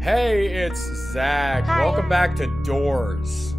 Hey, it's Zach. Hi. Welcome back to Doors.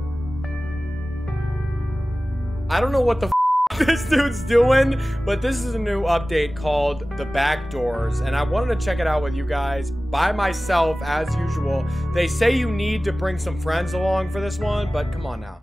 I don't know what the f- this dude's doing, but this is a new update called The Back Doors, and I wanted to check it out with you guys by myself as usual. They say you need to bring some friends along for this one, but come on now.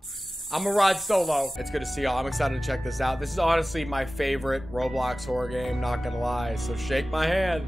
I'm a ride solo. It's good to see y'all. I'm excited to check this out. This is honestly my favorite Roblox horror game, not gonna lie. So shake my hand.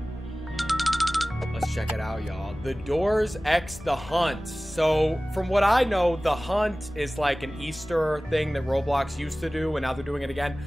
Let's check it out, y'all. The Doors X The Hunt. So, from what I know, The Hunt is like an Easter thing that Roblox used to do, and now they're doing it again.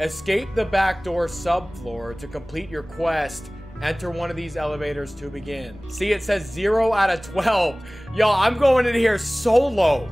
Escape the back door subfloor to complete your quest. Enter one of these elevators to begin. See, it says 0 out of 12. Y'all, I'm going in here solo.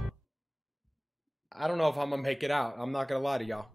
I don't know if I'm gonna make it out. I'm not gonna lie to y'all.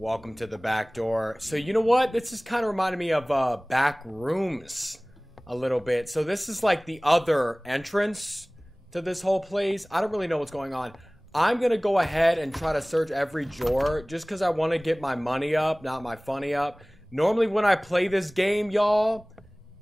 Welcome to the back door. So you know what? This is kind of reminding me of uh, back rooms a little bit. So this is like the other entrance to this whole place. I don't really know what's going on. I'm gonna go ahead and try to search every drawer just because I want to get my money up, not my funny up. Normally when I play this game, y'all,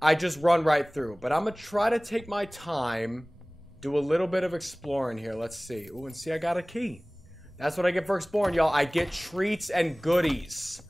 I just run right through. But I'm gonna try to take my time, do a little bit of exploring here. Let's see. Ooh, and see, I got a key. That's what I get for exploring, y'all. I get treats and goodies.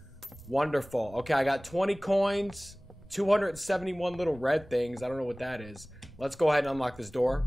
Wonderful. Okay, I got 20 coins, 271 little red things. I don't know what that is. Let's go ahead and unlock this door.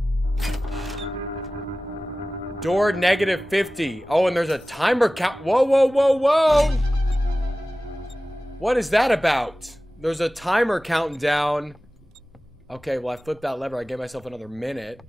Door negative 50. Oh, and there's a timer count. Whoa, whoa, whoa, whoa. What is that about? There's a timer counting down. Okay, well, I flipped that lever. I gave myself another minute.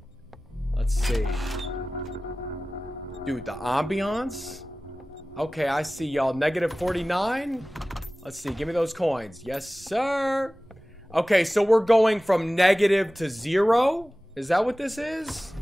Let's see. Dude, the ambiance? Okay, I see y'all. Negative 49? Let's see. Give me those coins. Yes, sir. Okay, so we're going from negative to zero? Is that what this is?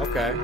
Okay.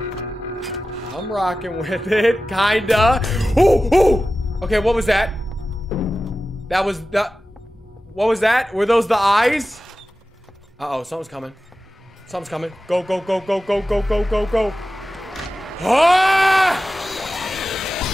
I'm rocking with it, kinda. Ooh, ooh! Okay, what was that? That was the... What was that? Were those the eyes? Uh oh, something's coming. Something's coming. Go, go, go, go, go, go, go, go, go. Ah!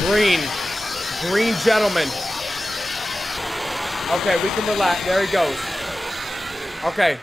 Green. Green gentleman. Okay, we can relax. There he goes. Okay.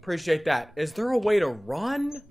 Appreciate that. Is there a way to run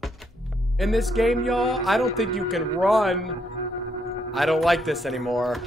in this game, y'all? I don't think you can run. I don't like this anymore.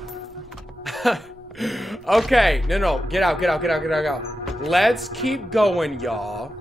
okay. No, no. Get out, get out, get out, get out, get out. Let's keep going, y'all.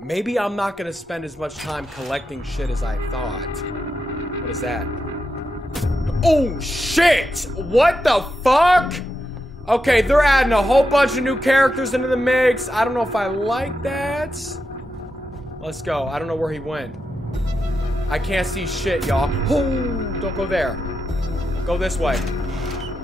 Maybe I'm not gonna spend as much time collecting shit as I thought. What is that? Oh, shit! What the fuck? Okay, they're adding a whole bunch of new characters into the mix. I don't know if I like that. Let's go. I don't know where he went. I can't see shit, y'all. Oh, don't go there. Go this way.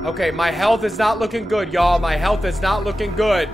Okay, my health is not looking good, y'all. My health is not looking good.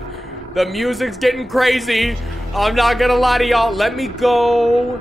The music's getting crazy. I'm not gonna lie to y'all. Let me go.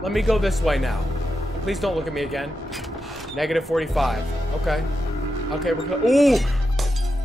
Let me go this way now. Please don't look at me again. Negative 45. Okay. Okay, we're. Ooh!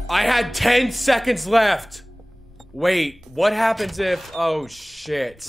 I had 10 seconds left. Wait, what happens if... Oh, shit.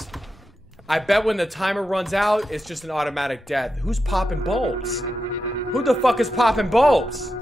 I bet when the timer runs out, it's just an automatic death. Who's popping bulbs? Who the fuck is popping bulbs?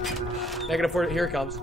Negative 40. Here it comes.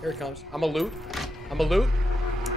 Here it comes. I'm a loot. I'm a loot.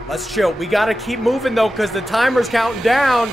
Let's chill. We gotta keep moving, though, because the timer's counting down.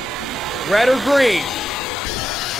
Red or green?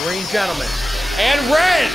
Green gentleman. And red!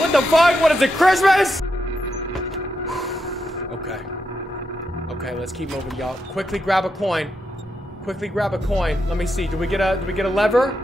What the fuck? What is it, Christmas? okay. Okay, let's keep moving, y'all. Quickly grab a coin. Quickly grab a coin. Let me see. Do we get a do we get a lever?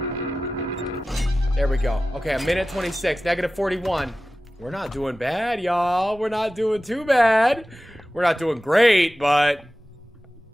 There we go. Okay, a minute 26. Negative 41. We're not doing bad, y'all. We're not doing too bad. We're not doing great, but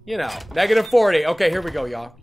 you know, negative 40. Okay, here we go, y'all.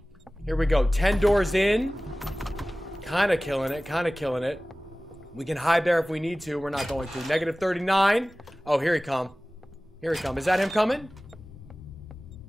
Here we go. 10 doors in. Kind of killing it. Kind of killing it. We can hide there if we need to. We're not going to. Negative 39. Oh, here he come. Here he come. Is that him coming?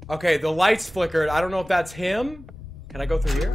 Okay, the lights flickered. I don't know if that's him. Can I go through here?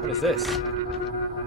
What is this?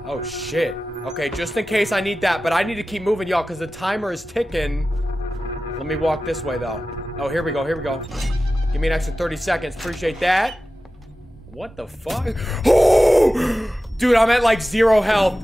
Oh, shit. Okay, just in case I need that. But I need to keep moving, y'all, because the timer is ticking. Let me walk this way, though. Oh, here we go. Here we go. Give me an extra 30 seconds. Appreciate that. What the fuck? Oh! Dude, I'm at like zero health.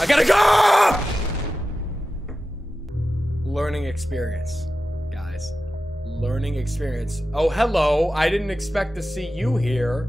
I gotta go! Learning experience, guys. Learning experience. Oh, hello. I didn't expect to see you here.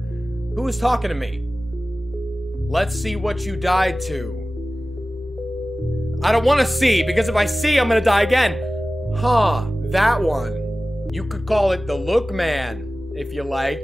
Who was talking to me? Let's see what you died to. I don't want to see, because if I see, I'm gonna die again. Huh, that one. You could call it the look man, if you like.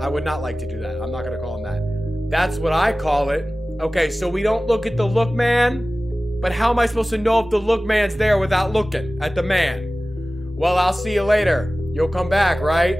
I would not like to do that. I'm not gonna call him that. That's what I call it. Okay, so we don't look at the look man, but how am I supposed to know if the look man's there without looking at the man? Well, I'll see you later. You'll come back, right?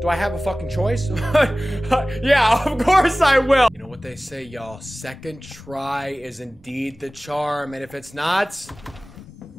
Do I have a fucking choice? yeah, of course I will. You know what they say, y'all? Second try is indeed the charm. And if it's not,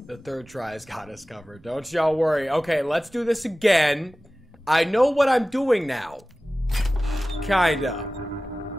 the third try has got us covered. Don't y'all worry. Okay, let's do this again. I know what I'm doing now. Kinda.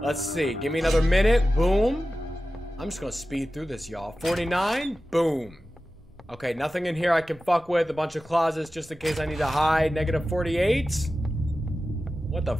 Let's see. Give me another minute. Boom. I'm just gonna speed through this, y'all. 49. Boom. Okay, nothing in here I can fuck with. A bunch of closets just in case I need to hide. Negative 48. What the?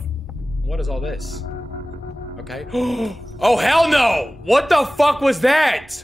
What is all this? Okay. oh, hell no! What the fuck was that?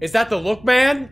Is that the look man?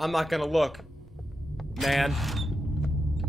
I'm not gonna look. Man.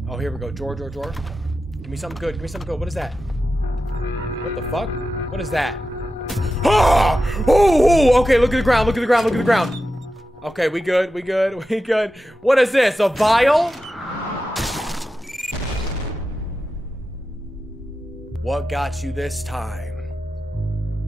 Oh, here we go. George, George, George. Give me something good. Give me something good. What is that? What the fuck? What is that? Ah! Oh, oh, okay. Look at the ground. Look at the ground. Look at the ground. Okay, we good. We good. We good. What is this? A vial? What got you this time?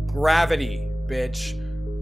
Gravity, bitch.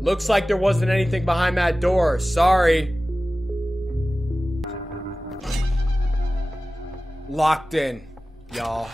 Looks like there wasn't anything behind that door. Sorry. Locked in, y'all.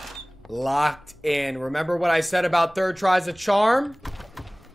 Locked in. Remember what I said about third tries a charm?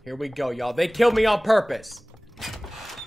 Here we go, y'all. They killed me on purpose.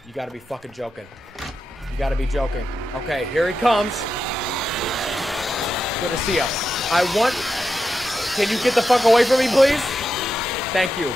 You gotta be fucking joking. You gotta be joking. Okay, here he comes. Good to see ya. I want can you get the fuck away from me, please? Thank you.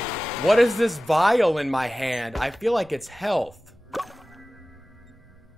What is this vial in my hand? I feel like it's health.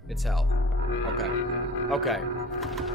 It's health. Okay. Okay.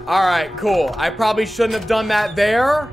Alright, cool. I probably shouldn't have done that there.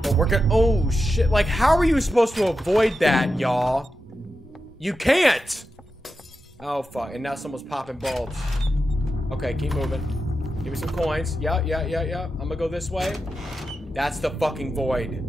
But we're gonna- Oh, shit. Like, how are you supposed to avoid that, y'all? You can't! Oh, fuck. And now someone's popping bulbs. Okay, keep moving. Give me some coins. Yeah, yeah, yeah, yeah. I'm gonna go this way. That's the fucking void.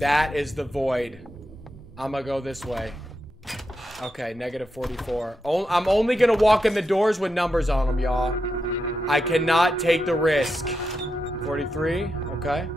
That is the void. I'm gonna go this way. Okay, negative 44. O I'm only gonna walk in the doors with numbers on them, y'all. I cannot take the risk. 43, okay.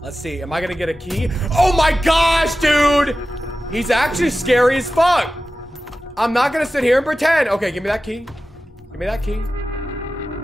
Let's see, am I gonna get a key? Oh my gosh, dude! He's actually scary as fuck. I'm not gonna sit here and pretend. Okay, give me that key. Give me that key.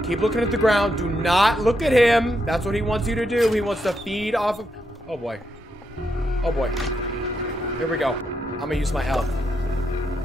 Keep looking at the ground. Do not look at him. That's what he wants you to do. He wants to feed off of... Oh, boy. Oh, boy. Here we go. I'm gonna use my health.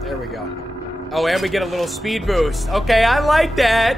There we go. Oh, and we get a little speed boost. Okay, I like that.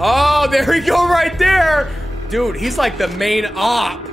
Oh, there we go right there. Dude, he's like the main op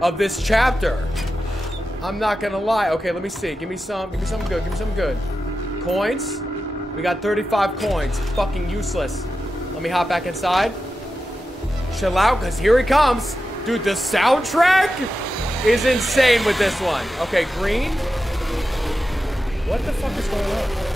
of this chapter. I'm not gonna lie. Okay, let me see. Give me some. Give me something good. Give me something good. Coins. We got 35 coins. Fucking useless. Let me hop back inside. Chill out, because here he comes. Dude, the soundtrack is insane with this one. Okay, green. What the fuck is going on?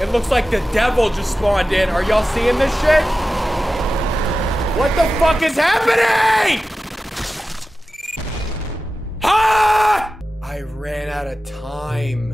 It looks like the devil just spawned in. Are y'all seeing this shit? What the fuck is happening? Ah! I ran out of time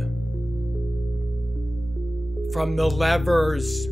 from the levers.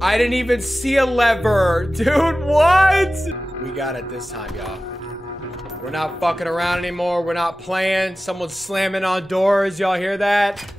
I didn't even see a lever. Dude, what? We got it this time, y'all. We're not fucking around anymore. We're not playing. Someone's slamming on doors. Y'all hear that?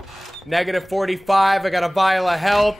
Negative 45. I got a vial of health.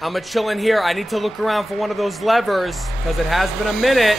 I'm a chilling here. I need to look around for one of those levers because it has been a minute.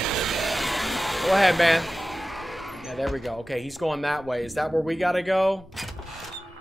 Go ahead, man. Yeah, there we go. Okay, he's going that way. Is that where we gotta go?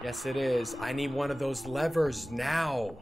Yes, it is. I need one of those levers now.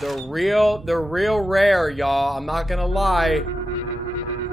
They're real, they're real rare, y'all. I'm not gonna lie.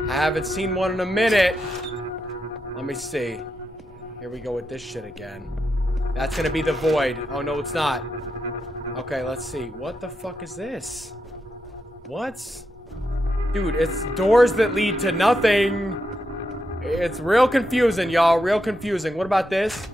I haven't seen one in a minute. Let me see. Here we go with this shit again. That's gonna be the void. Oh, no, it's not. Okay, let's see. What the fuck is this? What? Dude, it's doors that lead to nothing. It's real confusing, y'all. Real confusing. What about this?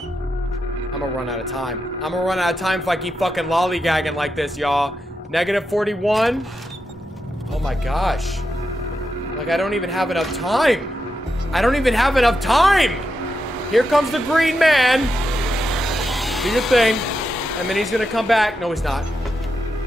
I'm gonna run out of time. I'm gonna run out of time if I keep fucking lollygagging like this, y'all. Negative 41. Oh my gosh. Like, I don't even have enough time. I don't even have enough time. Here comes the green man. Do your thing. And then he's gonna come back. No, he's not.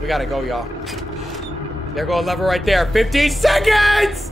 We gotta go, y'all. There go a lever right there. 15 seconds!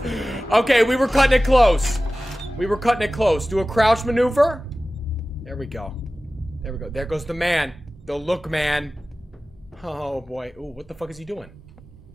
Okay, we were cutting it close. We were cutting it close. Do a crouch maneuver. There we go. There we go. There goes the man. The look man. Oh boy. Ooh, what the fuck is he doing?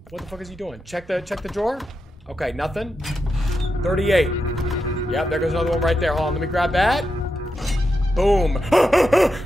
What the fuck is he doing? Check the check the drawer. Okay, nothing. 38. Yep, there goes another one right there. Hold on, let me grab that. Boom.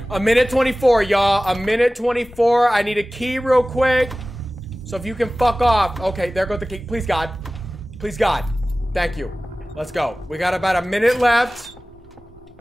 a minute 24, y'all. A minute 24. I need a key real quick. So if you can fuck off. Okay, there goes the key. Please, God. Please, God. Thank you. Let's go. We got about a minute left.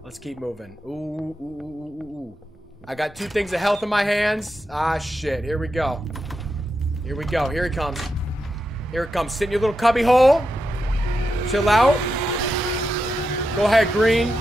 Let's keep moving. Ooh, ooh, ooh, ooh, ooh. I got two things of health in my hands. Ah, shit. Here we go. Here we go. Here he comes. Here it comes. Sit in your little cubby hole. Chill out. Go ahead, Green.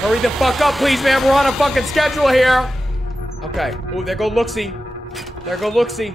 Hurry the fuck up, please, man. We're on a fucking schedule here. Okay. Oh, there go Looksy. There go Looksy.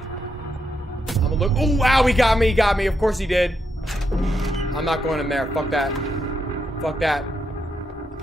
I'm gonna look. Oh, wow, he got me. He got me. Of course he did. I'm not going in there. Fuck that. Fuck that.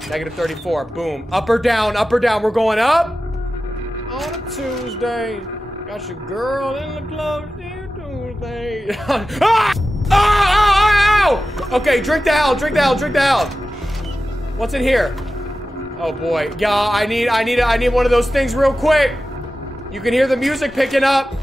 Negative 34. Boom. Up or down? Up or down? We're going up? On a Tuesday. Got your girl in the club Tuesday. ah! Oh, oh, Okay, drink the hell. Drink the hell. Drink the hell. What's in here? Oh boy. Yeah, I need I need I need one of those things real quick. You can hear the music picking up.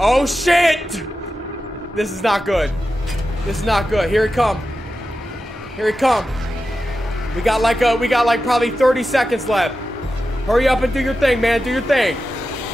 Oh shit! This is not good. This is not good. Here it come. Here it come. We got like a we got like probably 30 seconds left. Hurry up and do your thing, man. Do your thing.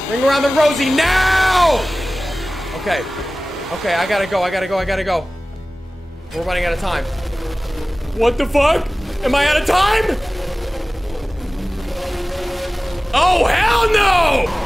Ring around the rosy now! Okay. Okay, I gotta go. I gotta go. I gotta go. We're running out of time. What the fuck? Am I out of time? Oh, hell no!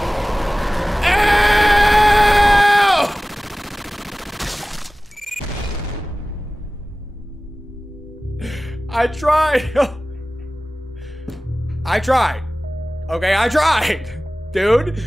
I tried. I tried. Okay, I tried. Dude.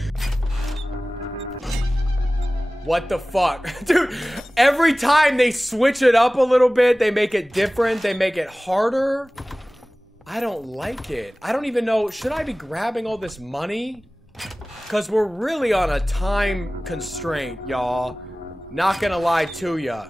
What the fuck? Dude, every time they switch it up a little bit, they make it different, they make it harder. I don't like it. I don't even know, should I be grabbing all this money? Because we're really on a time constraint, y'all. Not gonna lie to ya.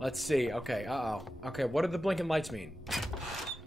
Let's see. Okay, uh-oh. Okay, what do the blinking lights mean?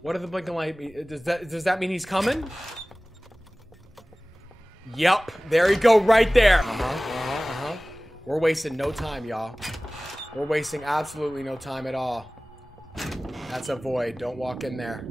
What do the blinking lights mean? Does that, does that mean he's coming? Yep, there you go, right there. Uh-huh, uh-huh, uh-huh. We're wasting no time, y'all. We're wasting absolutely no time at all. That's a void. Don't walk in there.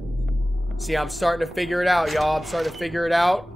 See, I'm starting to figure it out, y'all. I'm starting to figure it out.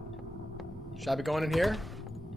Should I be going in here?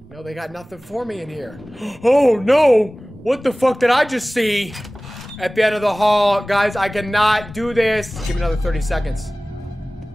No, they got nothing for me in here. Oh, no! What the fuck did I just see? At the end of the hall. Guys, I cannot do this. Give me another 30 seconds.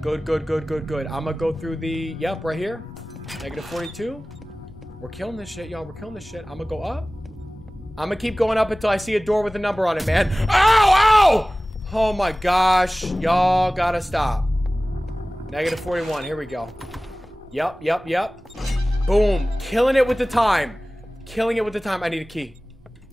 Good, good, good, good, good. I'm gonna go through the... Yep, right here. Negative 42. We're killing this shit, y'all. We're killing this shit. I'm gonna go up. I'm gonna keep going up until I see a door with a number on it, man. Ow! Ow! Oh my gosh. Y'all gotta stop. Negative 41. Here we go. Yep, yep, yep. Boom. Killing it with the time. Killing it with the time. I need a key.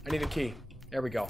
I need a key. There we go.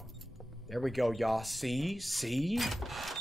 There we go, y'all. See? See?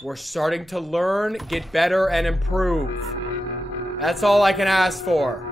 We're starting to learn, get better, and improve. That's all I can ask for.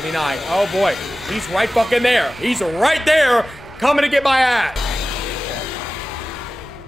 29. Oh, boy. He's right fucking there. He's right there coming to get my ass.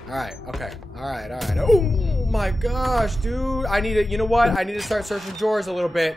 All right. Okay. All right. All right. Oh, my gosh, dude. I need to, you know what? I need to start searching drawers a little bit.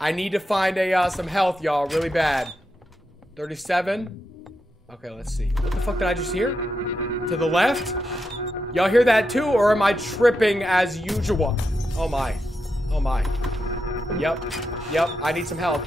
I need to find a uh, some health, y'all, really bad. 37. Okay, let's see. What the fuck did I just hear? To the left? Y'all hear that too, or am I tripping as usual? Oh my. Oh my. Yep. Yep. I need some help.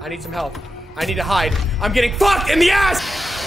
I need some help. I need to hide. I'm getting fucked in the ass!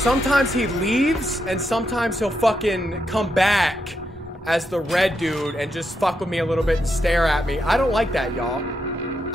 Sometimes he leaves, and sometimes he'll fucking come back as the red dude and just fuck with me a little bit and stare at me. I don't like that, y'all.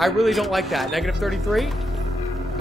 I really don't like that. Negative 33?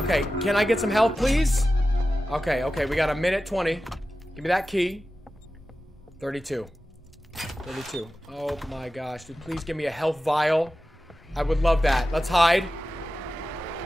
Okay, can I get some help, please? Okay, okay, we got a minute 20. Give me that key. 32. 32. Oh my gosh, dude, please give me a health vial. I would love that. Let's hide.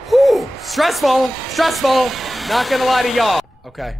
Whew. Stressful. Stressful. Not gonna lie to y'all. Okay.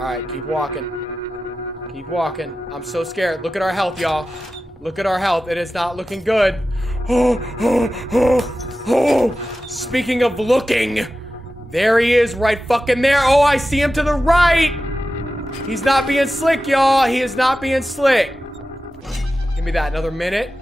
All right, keep walking. Keep walking. I'm so scared. Look at our health, y'all. Look at our health. It is not looking good. Oh, oh, oh, oh. Speaking of looking, there he is right fucking there. Oh, I see him to the right. He's not being slick, y'all. He is not being slick. Give me that. Another minute.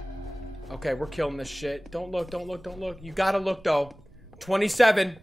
Okay, we're killing this shit. Don't look, don't look, don't look. You gotta look, though. 27.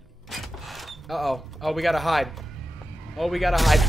Uh-oh. Oh, we gotta hide. Oh, we gotta hide.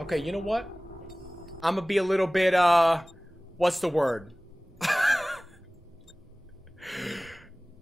Okay, you know what? I'm gonna be a little bit, uh... What's the word?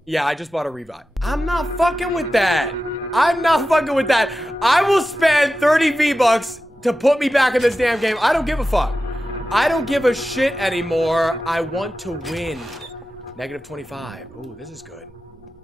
yeah, I just bought a revive. I'm not fucking with that. I'm not fucking with that. I will spend 30 V-Bucks to put me back in this damn game. I don't give a fuck. I don't give a shit anymore. I want to win. Negative 25. Ooh, this is good.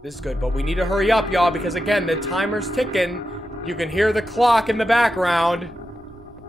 This is good, but we need to hurry up, y'all, because again, the timer's ticking. You can hear the clock in the background.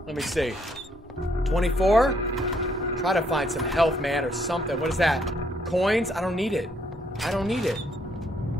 Let me see. 24? Try to find some health, man, or something. What is that? Coins? I don't need it. I don't need it.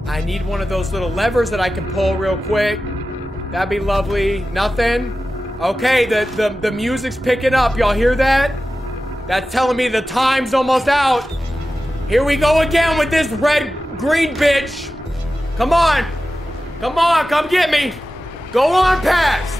I need one of those little levers that I can pull real quick. That'd be lovely. Nothing? Okay, the, the, the music's picking up. Y'all hear that? That's telling me the time's almost out. Here we go again with this red green bitch. Come on. Come on, come get me. Go on past.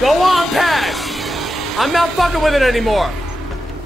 Go on past. I'm not fucking with it anymore.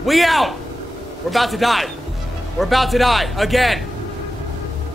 We out. We're about to die. We're about to die again.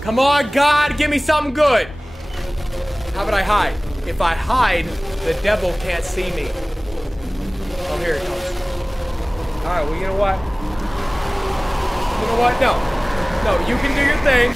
Come on, God, give me something good. How about I hide? If I hide, the devil can't see me. Oh, here it comes. All right, well, you know what? You know what? No. No, you can do your thing.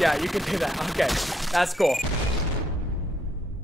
Yeah, you can do that. Okay, that's cool.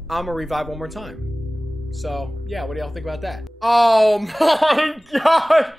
I'm gonna revive one more time. So, yeah, what do y'all think about that? Oh my gosh!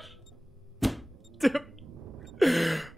Dude.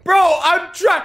Bro, I'm trying.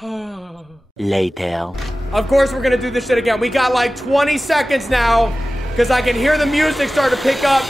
Later. Of course we're gonna do this shit again. We got like 20 seconds now, because I can hear the music start to pick up.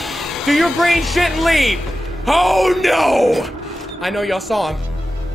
Do your green shit and leave. Oh no! I know y'all saw him.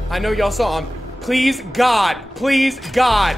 I know y'all saw him. Please, God, please, God.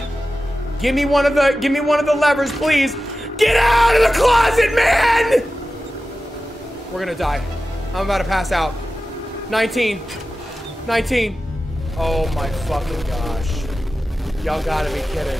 Give me one of the, give me one of the levers, please. Get out of the closet, man! We're gonna die. I'm about to pass out. 19. 19. Oh my fucking gosh. Y'all gotta be kidding.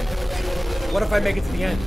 What if I make it to the end?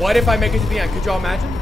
What if I make it to the end? Could y'all imagine?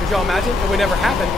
Could y'all imagine? It would never happen.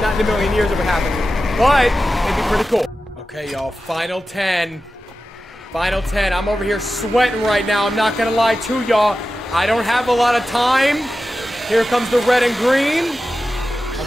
Not in a million years it would happen. But, it'd be pretty cool. Okay, y'all. Final 10. Final 10. I'm over here sweating right now. I'm not gonna lie to y'all. I don't have a lot of time. Here comes the red and green.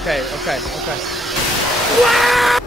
Okay, okay, okay. Wow!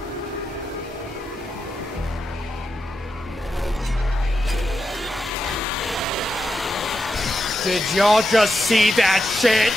Did y'all just see that shit?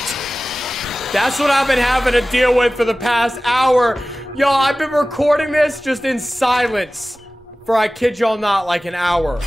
That's what I've been having to deal with for the past hour. Y'all, I've been recording this just in silence for, I kid y'all not, like an hour.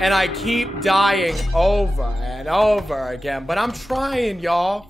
And I keep dying over and over again. But I'm trying, y'all.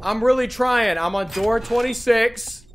I'm really trying. I'm on door 26.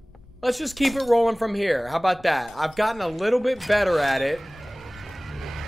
Let's just keep it rolling from here. How about that? I've gotten a little bit better at it.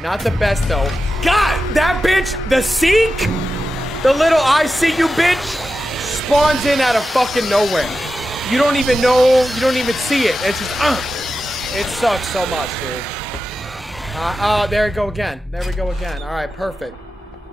Not the best, though. God, that bitch, the Seek? The little I see you bitch spawns in out of fucking nowhere. You don't even know, you don't even see it. It's just, uh. It sucks so much, dude. Uh, uh, there we go again. There we go again. All right, perfect.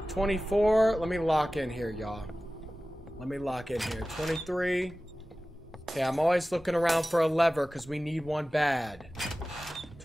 24. Let me lock in here, y'all. Let me lock in here. 23. Okay, I'm always looking around for a lever because we need one bad.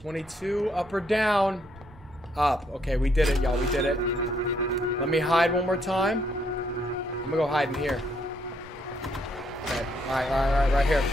22. Up or down? Up. Okay, we did it, y'all. We did it. Let me hide one more time. I'm gonna go hide in here. Okay. Alright, alright, alright, right here.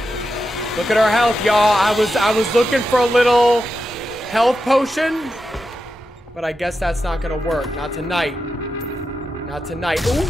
Look at our health, y'all. I was I was looking for a little health potion. But I guess that's not gonna work. Not tonight. Not tonight. Ooh!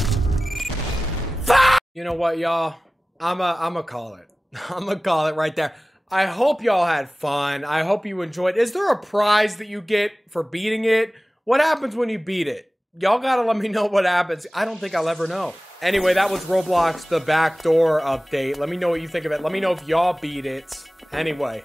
You know what, y'all? I'm a I'm a call it. I'm gonna call it right there. I hope y'all had fun. I hope you enjoyed. Is there a prize that you get for beating it? What happens when you beat it? Y'all gotta let me know what happens. I don't think I'll ever know. Anyway, that was Roblox, the backdoor update. Let me know what you think of it. Let me know if y'all beat it. Anyway,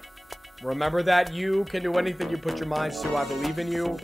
remember that you can do anything you put your minds to. I believe in you.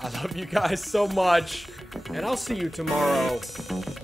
I love you guys so much. And I'll see you tomorrow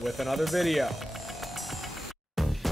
with another video.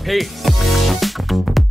Peace.